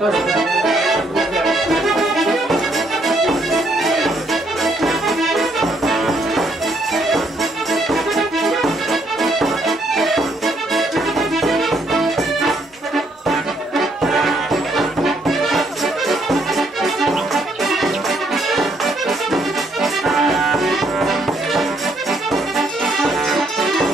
Toro.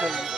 生。